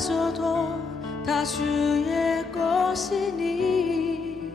마저도 다 주의 것이니.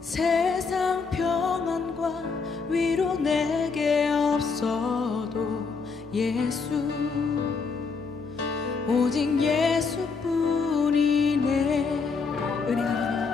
세상 평안과 위로 내게 없어도 예수 오직 예수뿐이네. 은혜 아니면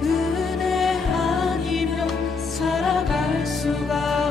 은혜 아니면 살아갈 수가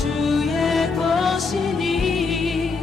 주의 것이니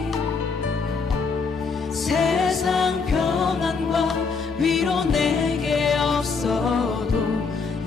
세상 평안과 위로 내게 없어도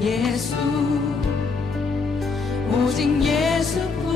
예수 오직 예수뿐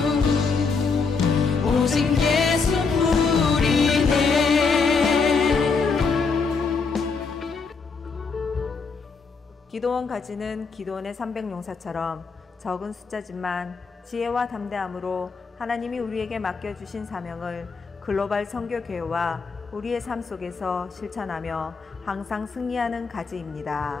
기도원 가지는 기도원의 300용사처럼 적은 숫자지만 지혜와 담대함으로 하나님이 우리에게 맡겨주신 사명을 글로벌 선교교회와 우리의 삶 속에서 실천하며 항상 승리하는 가지입니다.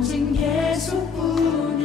오직 예수뿐이네.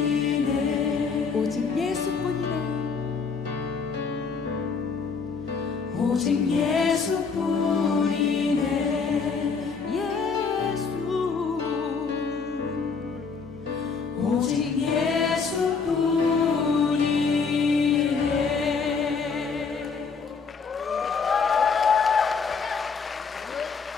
오직 예수뿐이네. 오직 예수뿐